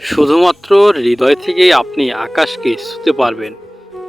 শুধুমাত্র হৃদয় থেকেই আপনি আকাশকে ছুঁতে পারবেন,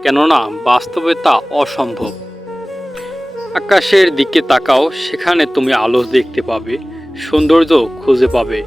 কেননা বাস্তবে তা অসম্ভব। আকাশের দিকে তাকাও, সেখানে তুমি আলো দেখতে পাবে, সৌন্দর্য খুঁজে পাবে।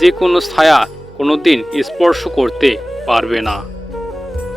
যে কোনো ছায়া কোনো দিন স্পর্শ করতে পারবে না।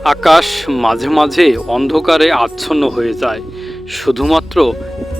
আকাশ মাঝে মাঝে অন্ধকারে আচ্ছন্ন হয়ে যায়, শুধুমাত্র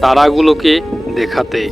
তারাগুলোকে দেখাতে।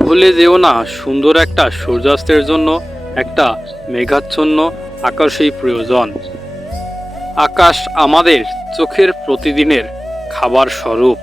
ভুলে যেও না, সুন্দর একটা সূর্যাস্তের জন্য একটা মেঘাচ্ছন্ন আকাশই প্রয়োজন। আকাশ আমাদের চোখের প্রতিদিনের খাবার স্বরূপ।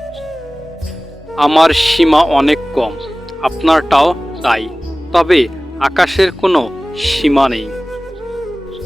আমার সীমা অনেক কম, আপনারটাও তাই। তবে আকাশের কোনো সীমা নেই।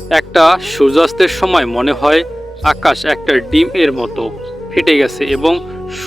একটা সূর্যাস্তের সময় মনে হয় আকাশ একটা ডিম এর মতো ফেটে গেছে এবং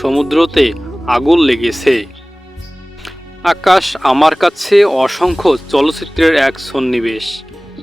সমুদ্রতে আগুন লেগেছে। আকাশ আমার কাছে অসংখ্য চলচ্চিত্রের এক সন্নিবেশ।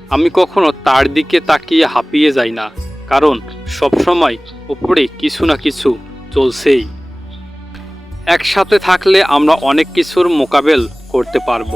আমি কখনো তার দিকে তাকিয়ে হাঁপিয়ে যাই না, কারণ সবসময় উপরে কিছু না কিছু চলছেই। একসাথে থাকলে আমরা অনেক কিছুর মোকাবেল করতে পারব,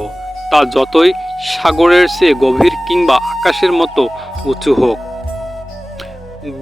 তা যতই সাগরের চেয়ে গভীর কিংবা আকাশের মতো উঁচু হোক।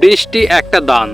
বৃষ্টি একটা দান।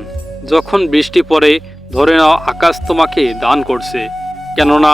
যখন বৃষ্টি পড়ে, ধরে নাও আকাশ তোমাকে দান করছে। কেননা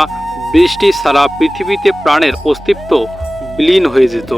বৃষ্টি সারা পৃথিবীতে প্রাণের অস্তিত্ব বিলীন হয়ে যেত।